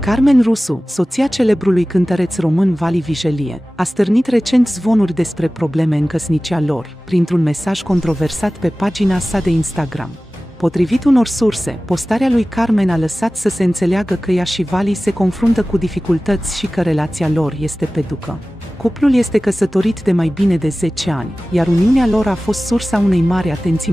Carmen Rusu, soția celebrului cântăreț român Vali Vigelie, a stârnit recent zvonuri despre probleme în căsnicia lor, printr-un mesaj controversat pe pagina sa de Instagram. Potrivit unor surse, postarea lui Carmen a lăsat să se înțeleagă că ea și Vali se confruntă cu dificultăți și că relația lor este pe ducă. Cuplul este căsătorit de mai bine de 10 ani, iar uniunea lor a fost sursa unei mari atenții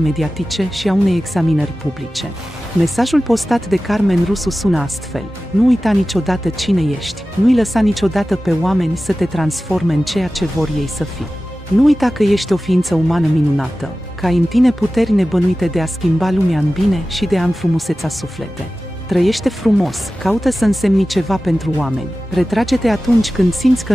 mediatice și a unei examinări publice. Mesajul postat de Carmen Rusu sună astfel: Nu uita niciodată cine ești, nu-i lăsa niciodată pe oameni să te transforme în ceea ce vor ei să fii. Nu uita că ești o ființă umană minunată, că ai în tine puteri nebănuite de a schimba lumea în bine și de a înfrumuseța suflete. Trăiește frumos, caută să însemni ceva pentru oameni. Retrage-te atunci când simți că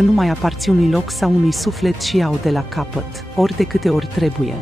nu mai aparții unui loc sau unui suflet și iau de la capăt, ori de câte ori trebuie.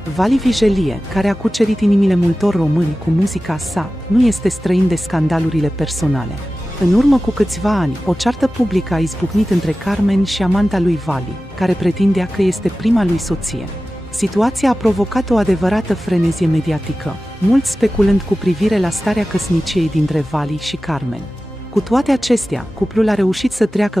Vali Vigelie, care a cucerit inimile multor români cu muzica sa, nu este străin de scandalurile personale. În urmă cu câțiva ani, o ceartă publică a izbucnit între Carmen și amanta lui Vali, care pretindea că este prima lui soție. Situația a provocat o adevărată frenezie mediatică, mulți speculând cu privire la starea căsniciei dintre Vali și Carmen. Cu toate acestea, cuplul a reușit să treacă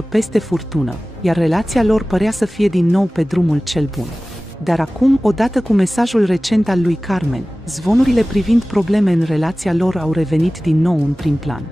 peste furtună, iar relația lor părea să fie din nou pe drumul cel bun. Dar acum, odată cu mesajul recent al lui Carmen, zvonurile privind probleme în relația lor au revenit din nou în prim plan.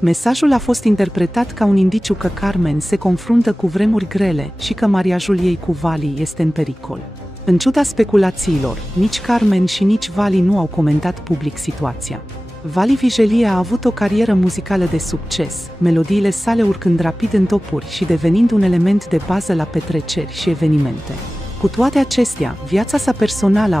Mesajul a fost interpretat ca un indiciu că Carmen se confruntă cu vremuri grele și că mariajul ei cu Vali este în pericol. În ciuda speculațiilor, nici Carmen și nici Vali nu au comentat public situația. Vali Vigelie a avut o carieră muzicală de succes, melodiile sale urcând rapid în topuri și devenind un element de bază la petreceri și evenimente. Cu toate acestea, viața sa personală a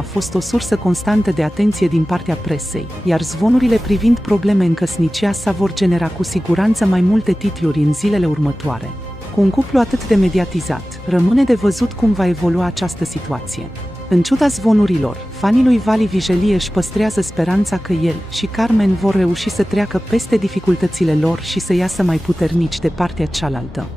fost o sursă constantă de atenție din partea presei, iar zvonurile privind probleme în căsnicia sa vor genera cu siguranță mai multe titluri în zilele următoare. Cu un cuplu atât de mediatizat, rămâne de văzut cum va evolua această situație. În ciuda zvonurilor, fanii lui Vali Vigelie își păstrează speranța că el și Carmen vor reuși să treacă peste dificultățile lor și să iasă mai puternici de partea cealaltă.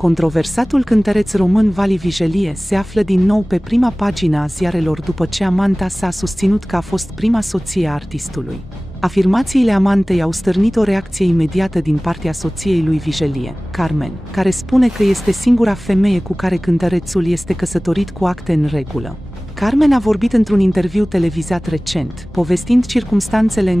Controversatul cântăreț român Vali Vigelie se află din nou pe prima pagină a ziarelor după ce amanta s-a susținut că a fost prima soție a artistului. Afirmațiile amantei au stârnit o reacție imediată din partea soției lui Vigelie, Carmen, care spune că este singura femeie cu care cântărețul este căsătorit cu acte în regulă. Carmen a vorbit într-un interviu televizat recent, povestind circumstanțele în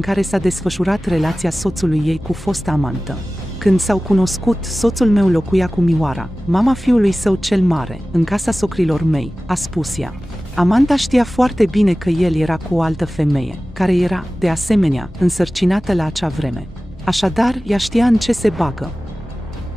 care s-a desfășurat relația soțului ei cu fosta amantă. Când s-au cunoscut, soțul meu locuia cu Mioara, mama fiului său cel mare, în casa socrilor mei, a spus ea. Amanta știa foarte bine că el era cu o altă femeie, care era, de asemenea, însărcinată la acea vreme. Așadar, ea știa în ce se bagă.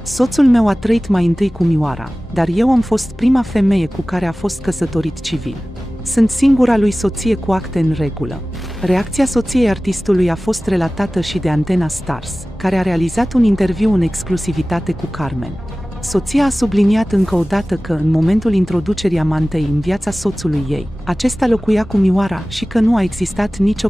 Soțul meu a trăit mai întâi cu Mioara, dar eu am fost prima femeie cu care a fost căsătorit civil. Sunt singura lui soție cu acte în regulă. Reacția soției artistului a fost relatată și de Antena Stars, care a realizat un interviu în exclusivitate cu Carmen. Soția a subliniat încă o dată că, în momentul introducerii amantei în viața soțului ei, acesta locuia cu Mioara și că nu a existat nicio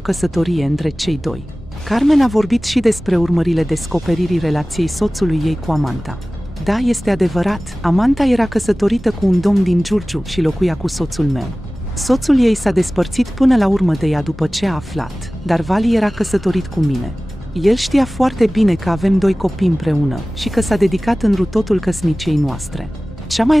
căsătorie între cei doi. Carmen a vorbit și despre urmările descoperirii relației soțului ei cu Amanta. Da, este adevărat, Amanta era căsătorită cu un domn din Giurgiu și locuia cu soțul meu. Soțul ei s-a despărțit până la urmă de ea după ce a aflat, dar Vali era căsătorit cu mine. El știa foarte bine că avem doi copii împreună și că s-a dedicat în totul căsniciei noastre. Cea mai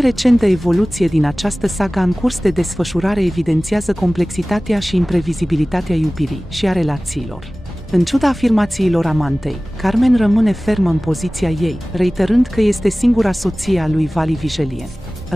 recentă evoluție din această saga în curs de desfășurare evidențiază complexitatea și imprevizibilitatea iubirii și a relațiilor. În ciuda afirmațiilor amantei, Carmen rămâne fermă în poziția ei, reiterând că este singura soție a lui Vali Vigelie.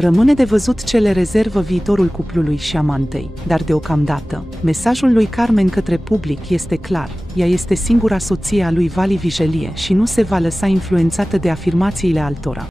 Rămâne de văzut ce le rezervă viitorul cuplului și amantei, dar deocamdată, mesajul lui Carmen către public este clar, ea este singura soție a lui Vali Vigelie și nu se va lăsa influențată de afirmațiile altora.